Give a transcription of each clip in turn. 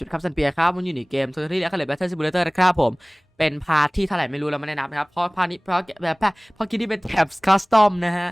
ชุดครับซันเปียครับมันอยู่ในเกมโซนที่เรียกเลตแบทเทิลซิมูเลเตอร์นะครับผม เป็นพาร์ทที่เท่าไหร่ไม่รู้แล้วไม่ได้นับนะครับ เพราะพาร์ทนี้เพราะแบบเพราะคิดที่เป็นแท็บคัสตอมนะฮะ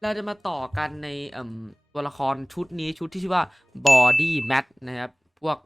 เราจะมาต่อกันในเอ่มตัวละครชุดนี้ชุดที่ชื่อว่า Body Mat นะครับ พวก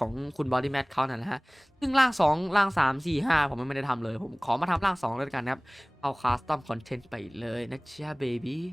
ของคุณ Body Mat เขานั่นแหละฮะ ซึ่งร่าง 2 ร่าง 3 4 5 ผมไม่ได้ทำเลย ผมขอมาทำร่าง2เลยละกันนะครับ เอาคาสตอมคอนเทนต์ไปเลยนะจ๊ะเบบี้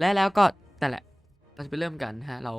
และแล้วก็นั่นแหละ เราจะไปเริ่มกันนะฮะ เรา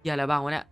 เหี้ยอะไรบ้างวะเนี่ย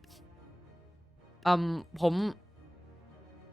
อืมผม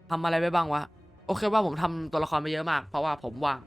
ทำอะไรไปบ้างวะ โอเคว่าผมทำตัวละครไปเยอะมาก เพราะว่าผมว่าง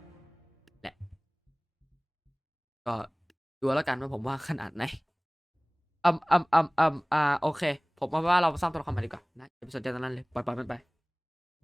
แหละก็ดูแล้วกันว่าผมว่างขนาดไหนอืมอืมอืมอืมอ่าโอเค ผมว่าว่าเราสร้างตัวละครมาดีกว่านะอย่าไปสนใจตรงนั้นเลยปล่อยปล่อยมันไป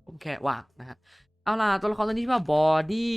ผมแค่ว่างนะฮะเอาล่ะตัวละครตัวนี้ชื่อว่า Body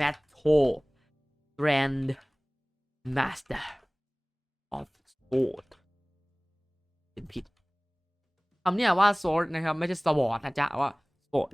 Metal Grand Master of Sword เป็นผิดคำเนี่ยว่า sword นะครับไม่ใช่ sword นะจ๊ะว่า sword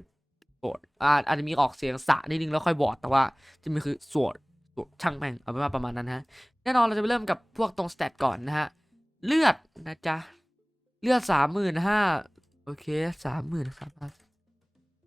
sword อาอาจจะมีออกเสียงสะนิดนึงแล้วค่อยบอดแต่ว่าจะมีคือ sword sword ช่างแม่งเอาเป็นว่าประมาณนั้นฮะแน่นอนเราจะไปเริ่มกับพวกตรงสเตตก่อนนะฮะเลือดนะจ๊ะเลือดสามหมื่นห้าโอเคสามหมื่นสามพัน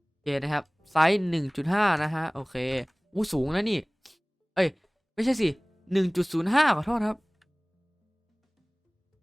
โอเคนะครับไซส์หนึ่งจุดห้านะฮะโอเคอู้สูงนะนี่ เอ้ยไม่ใช่สิหนึ่งจุดศูนย์ห้าขอโทษครับ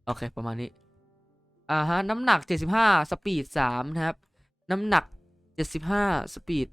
โอเคประมาณนี้ อ่าฮะ น้ำหนัก 75 สปีด 3 นะครับ น้ำหนัก 75 สปีด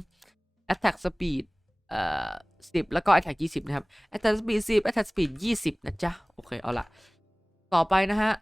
3 attack speed เอ่อ10 แล้วก็ attack 20 นะครับ attack speed 10 attack speed 20 นะจ๊ะ โอเค เอาละต่อไปนะฮะ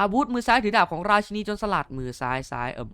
อาวุธมือซ้ายถือดาบของราชินีจนสลัดมือซ้ายซ้ายเอิ่ม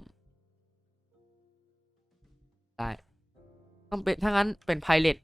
ได้ต้องเป็นถ้างั้นเป็นไพเรต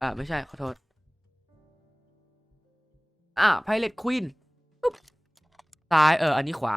อ่าไม่ใช่ ขอโทษ อ่าไพเรตควีน ซ้ายเออ อันนี้ขวา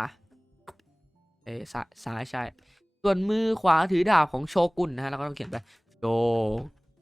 เอ้ซ้ายซ้ายใช่ ส่วนมือขวาถือดาบของโชกุนนะฮะแล้วก็ต้องเขียนไปโช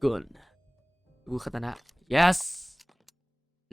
กุนดูคาตานะ yes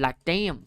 like damn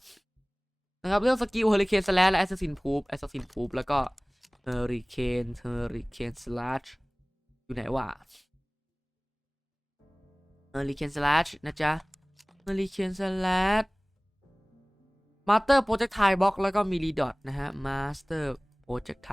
นะครับเรื่องสกิลเฮอริเคนสแลชและแอสซัสซินพูฟแอสซัสซินพูฟแล้วก็เฮอริเคนเฮอริเคนสแลชอยู่ไหนวะเฮอริเคนสแลชนะจ๊ะเฮอริเคนสแลช มาสเตอร์โปรเจกต์ไทบล็อกแล้วก็มีรีดอทนะฮะมาสเตอร์โปรเจกต์ไท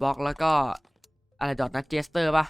บล็อกแล้วก็อะไรดอทนะเจสเตอร์ป่ะ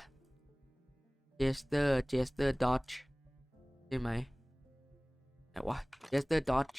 เจสเตอร์เจสเตอร์ดอทใช่ไหมไหนวะ Jester Dodge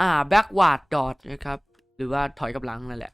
อ่า backward dodge นะครับ หรือว่าถอยกับหลังนั่นแหละ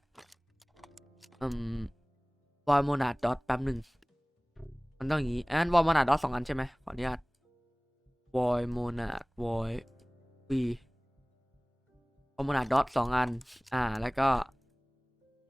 อืม void monad dodge แป๊บหนึ่งมันต้องอย่างนี้อัน void monad dodge สองอันใช่ไหมขออนุญาต void monad void v void monad dodge สองอัน อ่า แล้วก็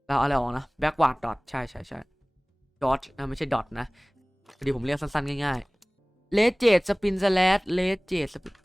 เราเอาอะไรออกนะ backward dodge ใช่ใช่ใช่ dot นะไม่ใช่ dot นะพอดีผมเรียกสั้น ๆ ง่ายๆ เลเจดสปินสแลดเลเจดสปิน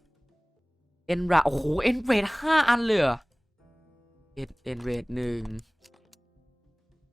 เอ็นราโอ้โห เอ็นเรดห้าอันเลยเหรอเอ็นเอ็นเรดหนึ่ง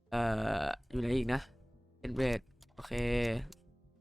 เอ่อ อยู่ไหนอีกนะ เอ็นเรดโอเค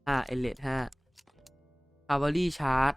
ห้าเอ็นเรดห้า คาร์บอรี่ชาร์จ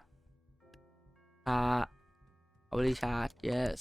อ่าคาร์บอรี่ชาร์จ yes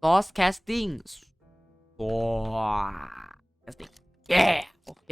ซอสแคสติ้งว้าแคสติ้ง yeah โอเค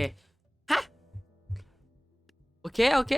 โอเค โอเค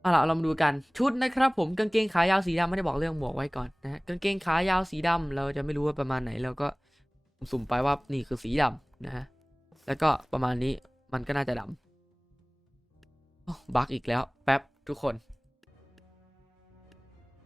เอาล่ะเรามาดูกันชุดนะครับผมกางเกงขายาวสีดำไม่ได้บอกเรื่องหมวกไว้ก่อนนะฮะกางเกงขายาวสีดำเราจะไม่รู้ว่าประมาณไหนเราก็สุ่มไปว่านี่คือสีดำนะฮะแล้วก็ประมาณนี้มันก็น่าจะดำ บั๊กอีกแล้ว แป๊บทุกคน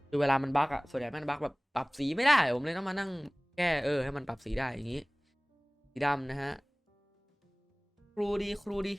คือเวลามันบั๊กอะส่วนใหญ่มันบั๊กแบบปรับสีไม่ได้ ผมเลยต้องมานั่งแก้เออ ให้มันปรับสีได้อย่างนี้ สีดำนะฮะ ครูดีครูดี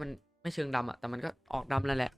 มันไม่เชิงดำอะแต่มันก็ออกดำแล้วแหละ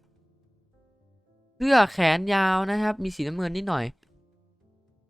เสื้อแขนยาวนะครับ มีสีน้ำเงินนิดหน่อย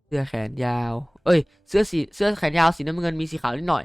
เสื้อแขนยาว เอ้ย เสื้อสีเสื้อแขนยาวสีน้ำเงินมีสีขาวนิดหน่อย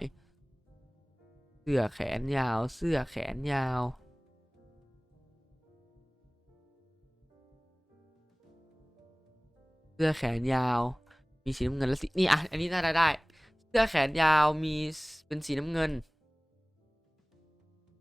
เสื้อแขนยาว เสื้อแขนยาว เสื้อแขนยาว มีสีน้ำเงินและสีนี่อะอันนี้น่าจะได้ เสื้อแขนยาวมีเป็นสีน้ำเงิน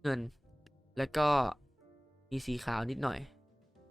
เงิน แล้วก็มีสีขาวนิดหน่อย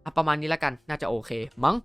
อะประมาณนี้แล้วกันน่าจะโอเคมั้ง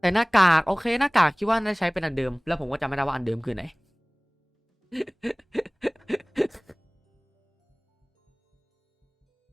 แต่หน้ากากโอเคหน้ากากคิดว่าน่าใช้เป็นอันเดิม แล้วผมก็จำไม่ได้ว่าอันเดิมคือไหน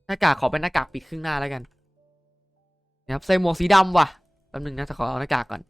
หน้ากากขอเป็นหน้ากากปิดครึ่งหน้าแล้วกันนะครับใส่หมวกสีดำว่ะ แป๊บนึงนะจะขอเอาหน้ากากก่อน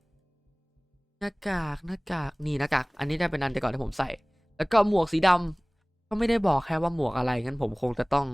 หน้ากากหน้ากากนี่หน้ากาก อันนี้ได้เป็นอันแต่ก่อนที่ผมใส่ แล้วก็หมวกสีดำก็ไม่ได้บอกแค่ว่าหมวกอะไรงั้นผมคงจะต้อง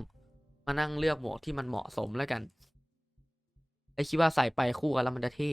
มานั่งเลือกหมวกที่มันเหมาะสมแล้วกันไอคิดว่าใส่ไปคู่กันแล้วมันจะเท่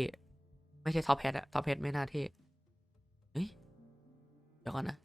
ไม่ใช่ท็อปแฮทอะท็อปแฮทไม่น่าเท่เฮ้ยเดี๋ยวก่อนนะ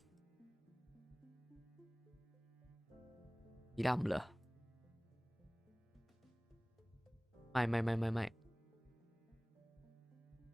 สีดำเหรอไม่ไม่ไม่ไม่ไม่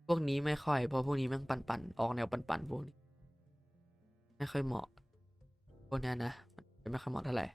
พวกนี้ไม่ค่อย เพราะพวกนี้แม่งปันปันๆออกแนวปันปันๆพวกนี้ ไม่ค่อยเหมาะ พวกเนี้ยนะมันไม่ค่อยเหมาะเท่าไหร่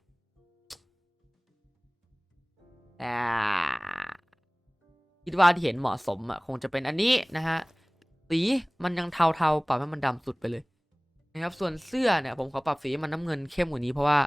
อ่คิดว่าที่เห็นเหมาะสมอะคงจะเป็นอันนี้นะฮะ สีมันยังเทาๆปรับให้มันดำสุดไปเลยนะครับ ส่วนเสื้อเนี่ย ผมขอปรับสีให้มันน้ำเงินเข้มกว่านี้เพราะว่า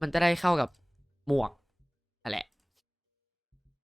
มันจะได้เข้ากับหมวกนั่นแหละ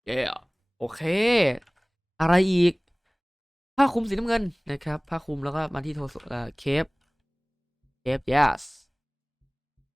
เย้โอเค อะไรอีก ผ้าคลุมสีน้ำเงินนะครับ ผ้าคลุมแล้วก็มาที่โทรศัพท์เอ่อเคปเคป yes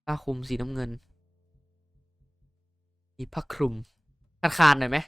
ผ้าคลุมสีน้ำเงิน มีผ้าคลุมขาดคานหน่อยไหม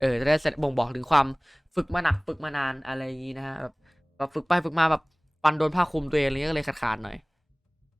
เออจะได้เสร็จบ่งบอกถึงความฝึกมาหนักฝึกมานานอะไรอย่างนี้นะฮะแบบแบบฝึกไปฝึกมาแบบปันโดนผ้าคลุมตัวเองอะไรเงี้ยก็เลยขาดคานหน่อย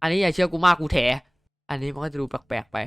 อันนี้อย่าเชื่อกูมากกูแถ อันนี้มันก็จะดูแปลกๆไป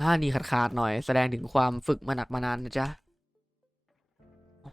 อ่านี่ขาดขาดๆหน่อย แสดงถึงความฝึกมาหนักมานานนะจ๊ะ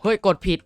เฮ้ยกดผิด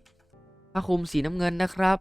ผ้าคลุมสีน้ำเงินนะครับ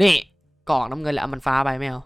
นี่กรอกน้ำเงินแล้วเอามันฟ้าไปไม่เอา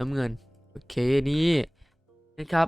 น้ำเงิน โอเคนี่นะครับ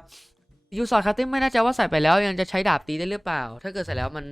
ยูสอดคัตติ้งไม่แน่ใจว่าใส่ไปแล้วยังจะใช้ดาบตีได้หรือเปล่า ถ้าเกิดใส่แล้วมัน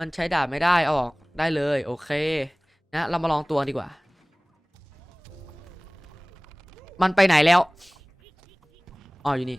มันใช้ดาบไม่ได้อออกได้เลย โอเค นะ เรามาลองตัวดีกว่า มันไปไหนแล้วอ๋ออยู่นี่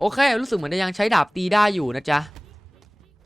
โอเค รู้สึกเหมือนจะยังใช้ดาบตีได้อยู่นะจ๊ะ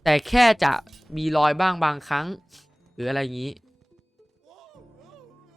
แต่แค่จะมีรอยบ้างบางครั้ง หรืออะไรอย่างนี้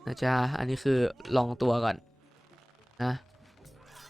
นะจ๊ะอันนี้คือลองตัวก่อนนะ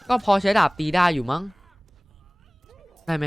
ก็พอใช้ดาบตีได้อยู่มั้ง ได้ไหม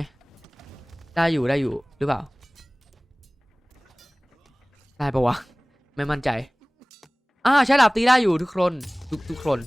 ได้อยู่ได้อยู่หรือเปล่า ได้ปะวะ ไม่มั่นใจ อ่าใช้ดาบตีได้อยู่ทุกคน ทุกทุกคน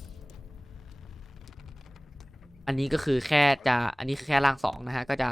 อันนี้ก็คือแค่จะ อันนี้คือแค่ร่างสองนะฮะ ก็จะ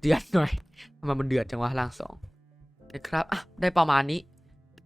เดือดหน่อยทำไมมันเดือดจังวะร่างสองนะครับอะได้ประมาณนี้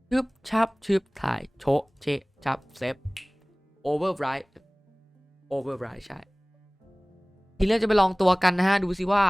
ชึบชับชึบถ่ายโชะเชะชับเซฟโอเวอร์ไรท์โอเวอร์ไรท์ใช่ ทีนี้เราจะไปลองตัวกันนะฮะ ดูซิว่า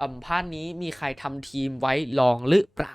อ่ำพาร์ทนี้มีใครทำทีมไว้ลองหรือเปล่า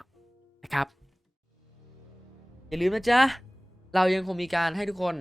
นะครับ อย่าลืมนะจ๊ะ เรายังคงมีการให้ทุกคน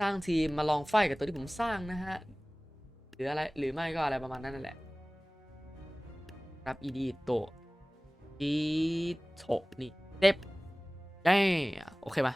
สร้างทีมมาลองไฟกับตัวที่ผมสร้างนะฮะ หรืออะไรหรือไม่ก็อะไรประมาณนั้นนั่นแหละ รับ ed โตอีโตนี่เด็บได้โอเคมา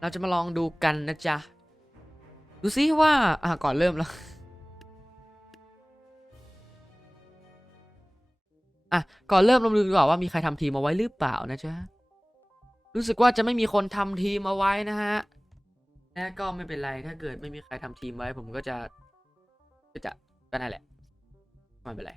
เราจะมาลองดูกันนะจ๊ะ ดูซิว่า อะ ก่อนเริ่มแล้ว อะ ก่อนเริ่มเราดูดีกว่าว่ามีใครทำทีมเอาไว้หรือเปล่านะจ๊ะ รู้สึกว่าจะไม่มีคนทำทีมเอาไว้นะฮะและก็ไม่เป็นไรถ้าเกิดไม่มีใครทำทีมไว้ ผมก็จะ ก็จะก็นั่นแหละ ไม่เป็นไร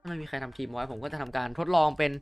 ถ้าไม่มีใครทำทีมไว้ผมก็จะทำการทดลองเป็น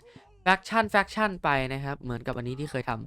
แฟคชั่นแฟคชั่นไปนะครับ เหมือนกับอันนี้ที่เคยทำ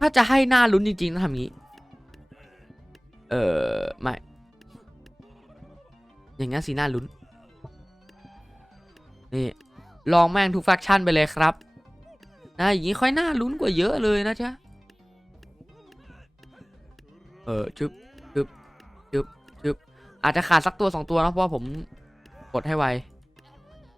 ถ้าจะให้หน้าลุ้นจริง ๆ ต้องทำอย่างนี้ เออไม่ อย่างงั้นสีหน้าลุ้น ลองแม่งทุกแฟคชั่นไปเลยครับนะอย่างนี้ค่อยน้าลุ้นกว่าเยอะเลยนะจ๊ะเออชึบชึบชึบชึบอาจจะขาดสักตัวสองตัวนะเพราะผมกดให้ไว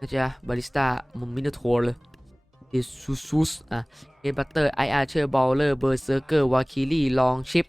นะจ๊ะบาริสต้ามุมมินโทร์เลยดิซูซูสอะเอบัตเตอร์ไออาร์เชอร์บอลเลอร์เบอร์เซอร์เกอร์วาคิลี่ลองชิป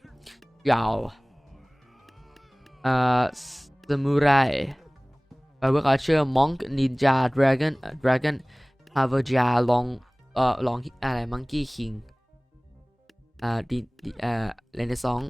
ยาวอ่าซมูไร ไบเบิร์อาร์เชอร์มองค์นินจาดราก้อนดราก้อนฮาร์วจาลองเอ่อลองอะไรมังกี้คิงอ่าดิดิอ่าเลนเดซอง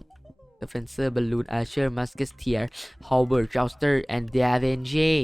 Defensor Balloon Archer Musketeer Halberd Jouster and Davenger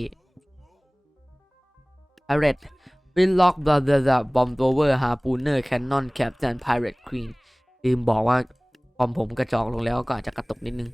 Pirate Winlock blah blah blah Bomb Thrower Harpooner Cannon Captain Pirate Queen ลืมบอกว่าคอมผมกระจอกลงแล้วก็อาจจะกระตุกนิดนึง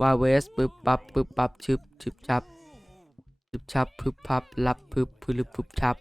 วาเวสปึ๊บปั๊บปึ๊บปั๊บชึบชึบชับชึบชับพึบพับรับพึบพึบพึบชับ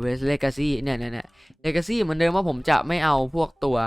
เวสเลกาซี่เนี่ยเนี่ยเนี่ยเลกาซี่เหมือนเดิมว่าผมจะไม่เอาพวกตัว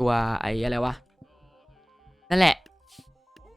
ตัวไอ้อะไรวะ นั่นแหละ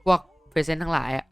พวกเพรเซนต์ทั้งหลายอะ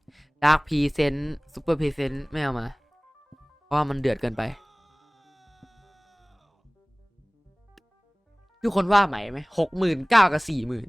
ดาร์คพรีเซนต์ซูเปอร์พรีเซนต์ไม่เอามา เพราะว่ามันเดือดเกินไป ทุกคนว่าไหมไหมหกหมื่นเก้ากับสี่หมื่น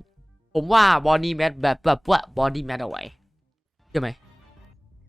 ผมว่าบอดี้แมทแบบแบบว่าบอดี้แมทเอาไว้ใช่ไหม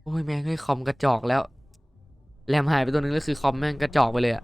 โอ้ยแม่งให้ยคอมกระจอกแล้ว แรมหายไปตัวนึงแล้วคือคอมแม่งกระจอกไปเลยอะ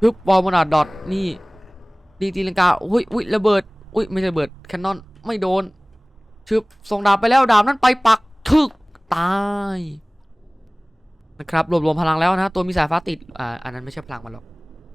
ปึ๊บวอลมนาดอทนี่ดีตีลังกาอุ้ยอุ้ยระเบิดอุ้ยไม่ใช่ระเบิดแคนนอนไม่โดนชึบส่งดาบไปแล้วดาบนั้นไปปักทึกตายนะครับรวบรวมพลังแล้วนะ ตัวมีสายฟ้าติดอ่าอันนั้นไม่ใช่พลังมันหรอก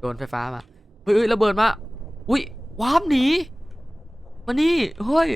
โดนไฟฟ้ามา ฮ้ยเฮ้ยระเบิดมา อุ้ยวาร์ปหนีมานี่เฮ้ย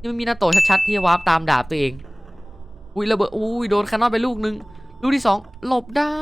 นี่มันมีนาโตะชัดๆที่วาร์ปตามดาบตัวเอง อุ้ยระเบิดอุ้ยโดนคนนอนไปลูกหนึงลูกที่สองหลบได้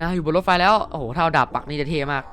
นะอยู่บนรถไฟแล้วโอ้โหถ้าเอาดาบปักนี่จะเท่มาก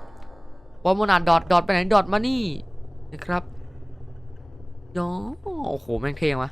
วอลโมนาดอทดอทไปไหนดอทมานี่นะครับยอโอ้โหแม่งเท่งวะ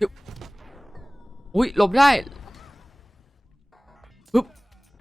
ยุบอุ้ยหลบได้ปึ๊บ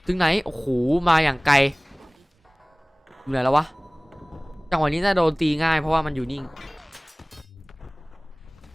ถึงไหนโอ้โหมาอย่างไกล อยู่ไหนแล้ววะจังหวะนี้น่าโดนตีง่ายเพราะว่ามันอยู่นิ่ง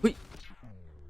เฮ้ย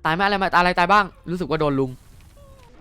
ตายไหมอะไรมาอะไรตายบ้าง รู้สึกว่าโดนลุม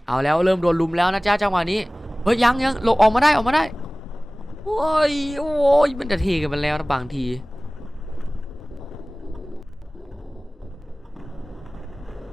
เอาแล้วเริ่มโดนลุมแล้วนะจ้าจังหวะนี้เฮ้ยยังยังหลบออกมาได้ออกมาได้โอ้ยโอ้ยมันจะเทกันไปแล้วนะบางที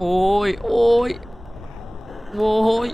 โอ้ยโอ้ยโอ้ย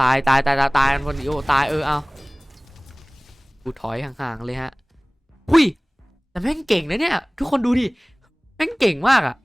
ตายตายตายตายตายกันคนเดียวตายเออเอา กูถอยห่างๆเลยฮะหุยแต่แม่งเก่งนะเนี่ย ทุกคนดูดิแม่งเก่งมากอะ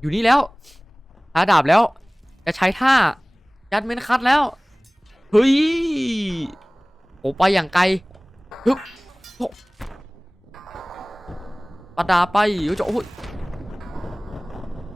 อยู่นี่แล้วหาดาบแล้ว จะใช้ท่ายัดเมนคัดแล้วเฮ้ยโอ้ไปอย่างไกลฮึบปาดาไปโอ้ย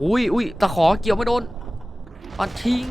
อุ้ยอุ้ยตะขอเกี่ยวไม่โดนปัดทิ้ง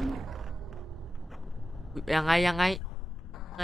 ยังไงยังไง ไง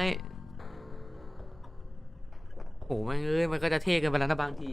โอ้แม่งเอ้ยมันก็จะเท่เกันไปแล้วนะบางที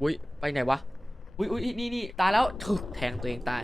อุ้ยไปไหนวะ อุ้ยอุ้ยนี่นี่ตายแล้วถึกแทงตัวเองตาย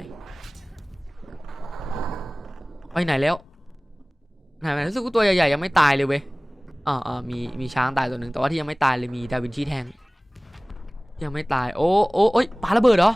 ไปไหนแล้วไหนไหนรู้สึกว่าตัวใหญ่ๆยังไม่ตายเลยเว้ยอ่าอ่ามีมีช้างตายตัวหนึ่งแต่ว่าที่ยังไม่ตายเลยมีดาวินชีแทง ยังไม่ตาย โอ้โอ้โอ้ยปาระเบิดเหรอ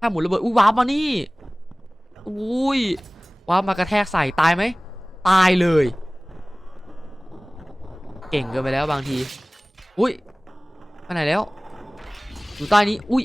ถ้าหมุนระเบิดอุ้ยวาร์ปมานี่อุ้ย วาร์ปมากระแทกใส่ตายไหมตายเลย เก่งเกินไปแล้วบางที อุ้ยไปไหนแล้วอยู่ใต้นี้ อุ้ย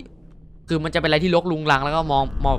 คือมันจะเป็นอะไรที่ลกลุงลังแล้วก็มองมอง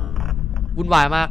วุ่นวายมาก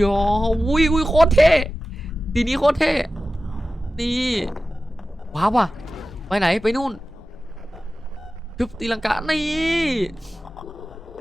ยออุ้ยอุ้ยโคตรเท่ทีนี้โคตรเท่นี่ว้าวว่ะไปไหนไปนู่นทึบตีลังกานี่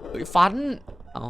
เฮ้ยฟัน เอา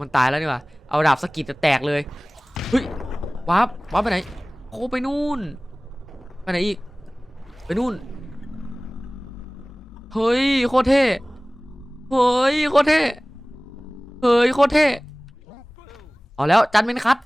มันตายแล้วนี่ว่าเอาดาบสกิดจะแตกเลยเฮ้ยวาร์ปวาร์ปไปไหนโอ้ไปนู่นไปไหนอีกไปนู่นเฮ้ยโคตรเท่เฮ้ยโคตรเท่เฮ้ยโคตรเท่เอาแล้วจันเป็นคัด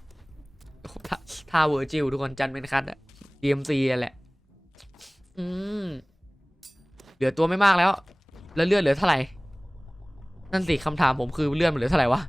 ท่าท่าเวอร์จิลทุกคนจันเป็นคัดอะ DMC อะแหละอืมเหลือตัวไม่มากแล้ว แล้วเลือดเหลือเท่าไหร่นั่นสิคำถามผมคือเลือดมันเหลือเท่าไหร่วะ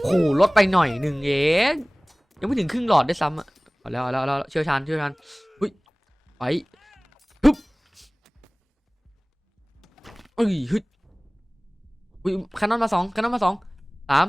โอ้โหลดไปหน่อยหนึ่งเองยังไม่ถึงครึ่งหลอดได้ซ้ำอะเอาแล้วเอาแล้วเอาแล้วเชี่ยวชาญเชี่ยวชาญเฮ้ยไปฮึบเอ้ยฮึดเฮ้ยแคนนอนมาสองแคนนอนมาสองสาม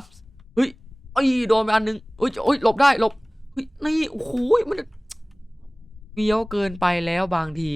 เฮ้ยเอ้ยโดนไปอันหนึ่งเฮ้ยโอ้ยหลบได้หลบเฮ้ยนี่โอ้โหมันเฟี้ยวเกินไปแล้วบางที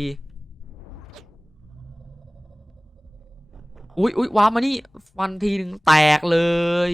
อุ้ยอุ้ยว้ามานี่ฟันทีหนึ่งแตกเลย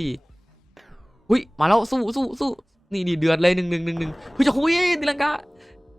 อุ้ยมาแล้วสู้สู้สู้นี่นี่เดือดเลยหนึ่งหนึ่งหนึ่งหนึ่งเฮ้ยจะคุยตีลังกา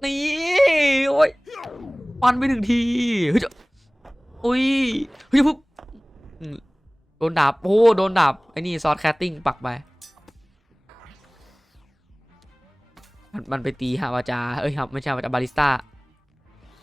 นี่โอ้ยฟันไปหนึ่งทีเฮ้ยจะอุ้ยเฮ้ยปุ๊บโดนดาบโอ้โดนดาบไอ้นี่ซอสแคตติ้งปักไปมันมันไปตีฮาวาจาเอ้ยครับไม่ใช่ฮาวาจาบาริสต้า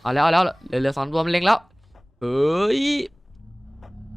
เอาแล้วเอาแล้วเหลือเหลือสองตัวมันเล็งแล้วเฮ้ย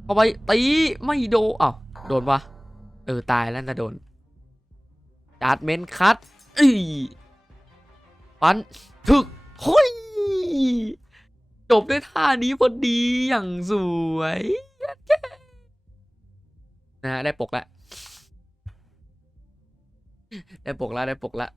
เอาไปตีไม่โดนอ้าวโดนปะเออตายแล้วนะโดน จัดเมนคัตอีปันถึกเฮ้ยจบด้วยท่านี้พอดีอย่างสวยนะฮะได้ปกแล้วได้ปกแล้วได้ปกแล้ว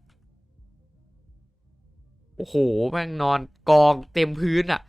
โอ้โหแม่งนอนกองเต็มพื้นอะ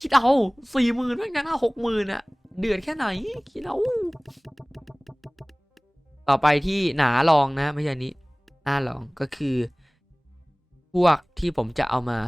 คิดเอาสี่หมื่นแม่งยังหน้าหกหมื่นอะ เดือดแค่ไหน คิดเอา ต่อไปที่หนาลองนะ ไม่ใช่อันาลองก็คือ พวกที่ผมจะเอามา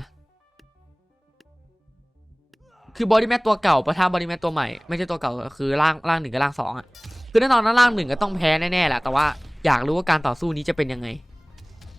คือบอดี้แมทตัวเก่าประทะบอดี้แมทตัวใหม่ ไม่ใช่ตัวเก่าคือร่างร่างหนึ่งกับร่างสองอะ คือแน่นอนนะร่างหนึ่งก็ต้องแพ้แน่ๆแหละแต่ว่าอยากรู้ว่าการต่อสู้นี้จะเป็นยังไง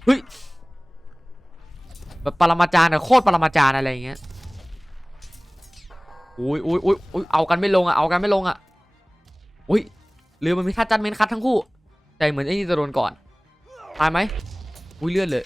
เฮ้ยแบบปรมาจารย์อะโคตรปรมาจารย์อะไรอย่างเงี้ยอุ้ยอุ้ยอุ้ยอุ้ยเอากันไม่ลงอะเอากันไม่ลงอะอุ้ยหรือมันมีท่าจัดเมนคัดทั้งคู่ แต่เหมือนไอ้นี่จะโดนก่อน ตายไหมอุ้ยเลือดเลย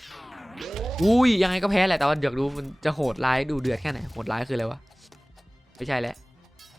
อุ้ยยังไงก็แพ้แหละแต่ว่าเดี๋ยวรู้มันจะโหดร้ายดูเดือดแค่ไหนโหดร้ายคืออะไรวะไม่ใช่แล้ว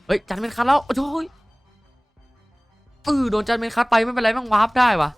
เฮ้ยจัดเมนคัดแล้วโอ้ยเออโดนจัดเมนคัดไปไม่เป็นไรแม่งวาร์ปได้วะ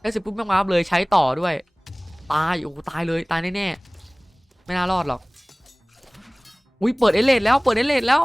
ได้สร็จปุ๊บแม่งวาร์ปเลยใช้ต่อด้วยตายโอ้ตายเลยตายแน่ๆไม่น่ารอดหรอกอุ้ยเปิดเอเลดแล้วเปิดเอเลดแล้ว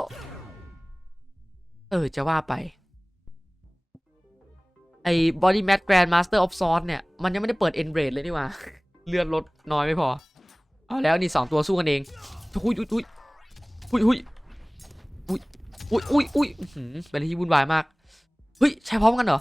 เออจะว่าไป ไอ้ Body Mat Grand Master of Sword เนี่ย มันยังไม่ได้เปิด End Rate เลยนี่หว่า เลือดลดน้อยไม่พอ เอาแล้วนี่สองตัวสู้กันเองอุ้ยอุ้ยอุ้ยอุ้ยอุ้ยอุ้ยอุ้ยอุ้ยอุ้ยเป็นที่วุ่นวายมาก เฮ้ย ใช้พร้อมกันเหรอ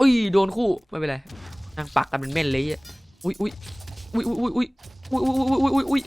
อุ้ย โดนคู่ ไม่เป็นไรนั่งปักกันเป็นเม่นเลยอะอุ้ยอุ้ยอุ้ยอุ้ยอุ้ยอุ้ยอุ้ยอุ้ยอุ้ยอุ้ยอุ้ย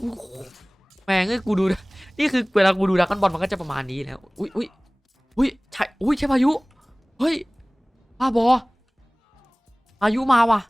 อุ้ยแม่งเอ้ยกูดูนะนี่คือเวลากูดูดักกันบอลมันก็จะประมาณนี้แล้วอุ้ยอุ้ยอุ้ยใช่อุ้ยใช่พายุ เฮ้ยป้าบอพายุมาว่ะ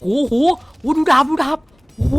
โอ้โหโอ้โหดูดาบดูดาบโอ้โห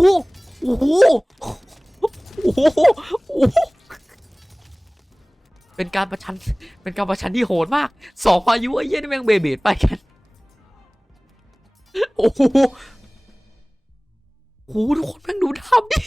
โอ้โหโอ้โหโหเป็นการประชัน เป็นการประชันที่โหดมาก สองพายุไอ้เหี้ยนี่แม่งเบเบดไปกัน โอ้โหโอ้โหทุกคนแม่งดูทำดิ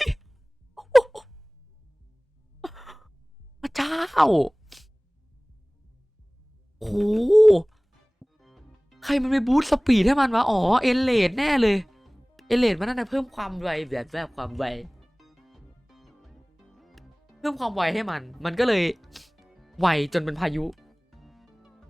พระเจ้า โอ้โหใครมันไปบูสต์สปีดให้มันวะอ๋อเอเลดแน่เลย เอเลดมันน่าจะเพิ่มความไวแบบแบบความไวเพิ่มความไวให้มัน มันก็เลยไวจนเป็นพายุ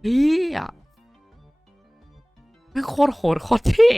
เฮียม่งโคตรโหดโคตรเท่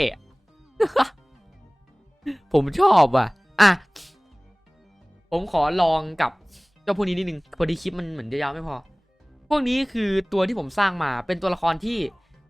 ผมชอบอะ อะ ผมขอลองกับเจ้าพวกนี้นิดนึงพอดีคลิปมันเหมือนจะยาวไม่พอ พวกนี้คือตัวที่ผมสร้างมาเป็นตัวละครที่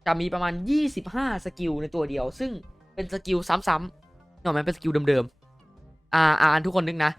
จะมีประมาณ 25 สกิลในตัวเดียว ซึ่งเป็นสกิลซ้ำๆเนกอะไหมเป็นสกิลเดิมๆ อ่าอ่าทุกคนนึกนะ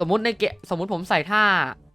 สมมติในเกสมมติผมใส่ท่า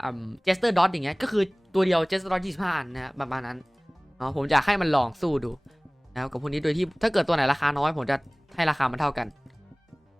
อ่าเจสเตอร์ดอทอย่างเงี้ย ก็คือตัวเดียวเจสเตอร์ดอท25อันนะฮะประมาณนั้นเนาะผมจะให้มันลองสู้ดูนะครับกับพวกนี้โดยที่ถ้าเกิดตัวไหนราคาน้อย ผมจะให้ราคามันเท่ากัน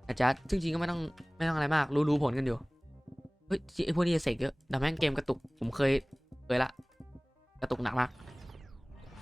อาจจะจริงๆก็ไม่ต้องไม่ต้องอะไรมาก รู้รู้ผลกันอยู่ เฮ้ยไอพวกนี้จะเสกเยอะแต่แม่งเกมกระตุก ผมเคย เคยละ กระตุกหนักมาก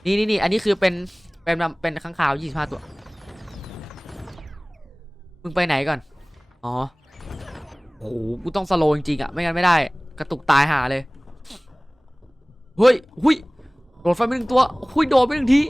นี่นี่นี่อันนี้คือเป็น เป็นเป็นข้างคาวยี่สิบห้าตัว มึงไปไหนก่อน อ๋อ โอ้โห กูต้องสโลจริงๆอะไม่งั้นไม่ได้ กระตุกตายหาเลย เฮ้ย หุยโดดไฟไปหนึ่งตัว หุยโดดไปหนึ่งที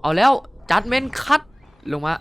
เอาแล้ว จัดเมนคัดลงมา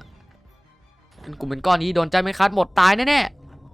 เป็นกลุ่มเป็นก้อนนี้โดนจัดเมนคัดหมดตายแน่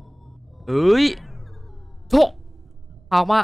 ๆเฮ้ยโถออกมา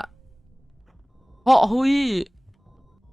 เพราะเฮ้ย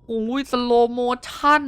โอ้ยสโลโมชั่น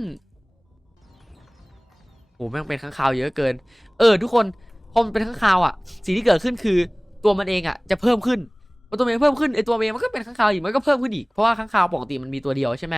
โอ้แม่งเป็นข้างคาวเยอะเกิน เออ ทุกคนพอมันเป็นข้างคาวอะ สิ่งที่เกิดขึ้นคือตัวมันเองอะจะเพิ่มขึ้นพอตัวมันเองเพิ่มขึ้นไอตัวมันเองมันก็เป็นข้างคาวอีกมันก็เพิ่มขึ้นอีกเพราะว่าข้างคาวปกติมันมีตัวเดียวใช่ไหม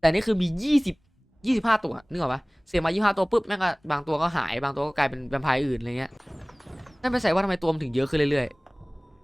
แต่นี่คือมียี่สิบยี่สิบห้าตัวนึกออกปะเสียมายี่ห้าตัวปุ๊บแม่งก็บางตัวก็หายบางตัวก็กลายเป็นแวมไพร์อื่นอะไรเงี้ยนั่นเป็นสายว่าทำไมตัวมันถึงเยอะขึ้นเรื่อย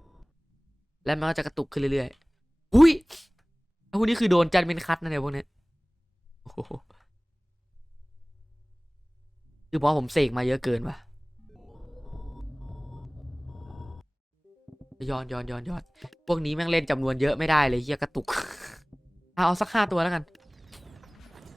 ๆและมันก็จะกระตุกขึ้นเรื่อยๆหุย แล้วพวกนี้คือโดนจันเป็นคัดนะเนี่ยพวกเนี้ยโอ้โหคือเพราะผมเสกมาเยอะเกินว่ะย้อนย้อนย้อนย้อนพวกนี้แม่งเล่นจำนวนเยอะไม่ได้เลยเฮียกระตุก เอาเอาสักห้าตัวแล้วกัน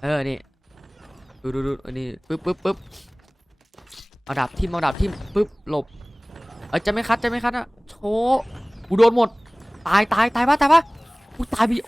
เออ นี่ ดูดูดูอันนี้ปึ๊บปึ๊บปึ๊บเอาดับทิมเอาดับทิมปึ๊บหลบ เอ้ยจะไม่คัดจะไม่คัดอะโชกูโดนหมด ตายตายตายปะตายปะกูตายพี่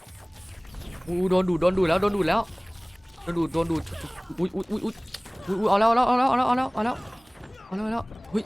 กูโดนดูดโดนดูดแล้วโดนดูดแล้วโดนดูดโดนดูดอุ้ยอุ้ยอุ้ยอุ้ยอุ้ยเอาแล้วเอาแล้วเอาแล้วเอาแล้วเอาแล้วเอาแล้วเอาแล้วเอาแล้วเฮ้ย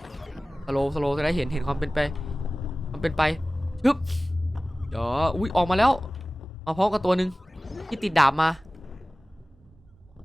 สโลสโลจะได้เห็นเห็นความเป็นไปความเป็นไปยึบเดี๋ยวอุ้ยออกมาแล้วมาพร้อมกับตัวหนึ่งที่ติดดาบมา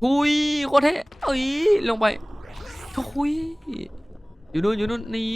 หุยโคตรเท่เอ้ยลงไปทุยอยู่นู่นอยู่นู่นนี่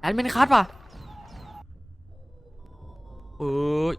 แอนเป็นคัทป่ะเอ้ย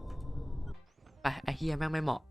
ไปไอ้เฮียแม่งไม่เหมาะ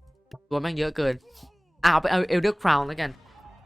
ตัวแม่งเยอะเกินอะเอาไปเอาเอลเดอร์คราวแล้วกัน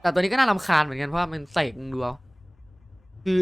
แต่ตัวนี้ก็น่ารำคาญเหมือนกันเพราะว่ามันเสกมึงดูเอาคือ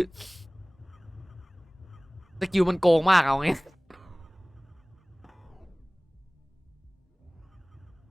สกิลมันโกงมากเอาไง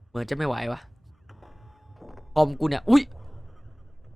เหมือนจะไม่ไหววะคอมกูเนี่ย อุ้ย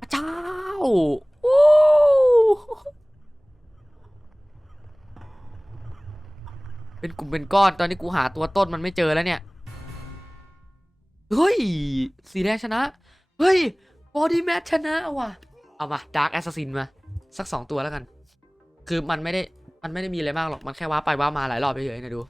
พระเจ้าโอ้เป็นกลุ่มเป็นก้อนตอนนี้กูหาตัวต้นมันไม่เจอแล้วเนี่ย เฮ้ย สีแดงชนะ เฮ้ย บอดี้แมทชนะว่ะ เอามาดาร์ a แอสซัสซินมา สักสองตัวแล้วกัน คือมันไม่ได้ มันไม่ได้มีอะไรมากหรอก มันแค่ว้าไปว้ามาหลายรอบเฉยๆนะดู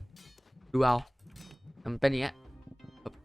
ดูเอา มันเป็นอย่างเงี้ย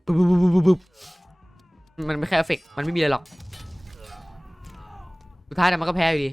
ปุ๊บปุ๊บปุ๊บปุ๊บปุ๊บมันไม่แค่เอฟเฟกมันไม่มีอะไรหรอก สุดท้ายเนี่ยมันก็แพ้อยู่ดี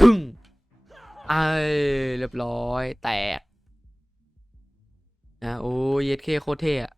ทึ่งไอเรียบร้อย แตกนะโอ้ยเย็ดเคโคตรเท่อะ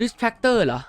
distractor เหรอ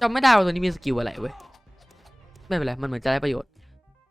จำไม่ได้ว่าตัวนี้มีสกิลอะไรเว้ย ไม่เป็นไร มันเหมือนจะได้ประโยชน์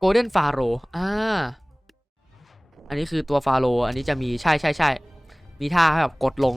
golden pharaoh อ่า อันนี้คือตัวฟาโรอันนี้จะมีใช่ใช่ใช่มีท่าให้แบบกดลง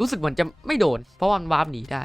รู้สึกเหมือนจะไม่โดน เพราะว่ามันวาร์ปหนีได้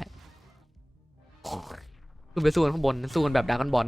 ขึ้นไปสู้กันข้างบนสู้กันแบบดากันบอล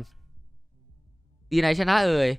สีไหนชนะเอ่ย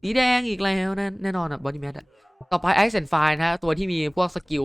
สีแดงอีกแล้วแน่แน่นอนอะบอดี้แมทอะต่อไปไอซ์แอนไฟนะฮะตัวที่มีพวกสกิล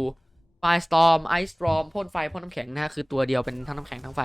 ไฟสตอมไอสตอมพ่นไฟพ่นน้ำแข็งนะฮะคือตัวเดียวเป็นทั้งน้ำแข็งทั้งไฟ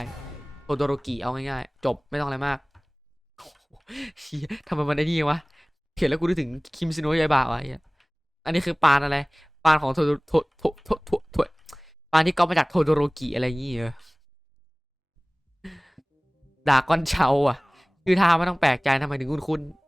โทโดโรกิเอาง่ายๆ จบไม่ต้องอะไรมากเชียทำไมมันไอ้นี่วะเขียนแล้วกูนึกถึงคิมซิโนะยายบะวะไอ้เหี้ยอันนี้คือปานอะไร ปานของโทโดโทโทโทโทโทปานที่ก๊อปมาจากโทโดโรกิอะไรอย่างเงี้ยดากอนเชาอะ คือทาไม่ต้องแปลกใจทำไมถึงคุ้นคุ้นๆ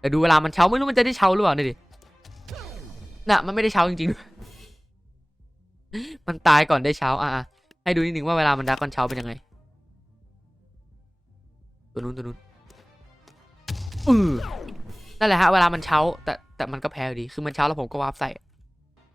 แต่ดูเวลามันเชาไม่รู้มันจะได้เชาหรือเปล่าเนี่ยดิ น่ะมันไม่ได้เช้าจริงๆ มันตายก่อนได้เช้า อะให้ดูนิดนึงว่าเวลามันดักก่อนเช้าเป็นยังไง ตัวนู้นตัวนู้นอือนั่นแหละฮะเวลามันเช้า แต่แต่มันก็แพ้อยู่ดี คือมันเช้าแล้วผมก็วาร์ปใส่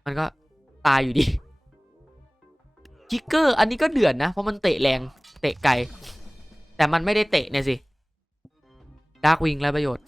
มันก็ตายอยู่ดีคิกเกอร์อันนี้ก็เดือดนะ เพราะมันเตะแรง เตะไกล แต่มันไม่ได้เตะเนี่ยสิดาร์กวิงไรประโยชน์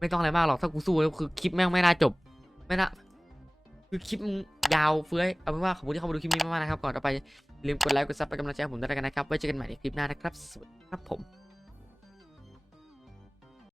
ไม่ต้องอะไรมากหรอกถ้ากูสู้แล้วคือคลิปแม่งไม่น่าจบ ไม่น่าคือคลิปยาวเฟ้ยเอาเป็นว่าขอบคุณที่เข้ามาดูคลิปนี้มากๆนะครับก่อนจะไปลืมกดไลค์กดซับไปกำลังใจผมด้วยกันนะครับไว้เจอกันใหม่ในคลิปหน้านะครับสวัสดีครับผม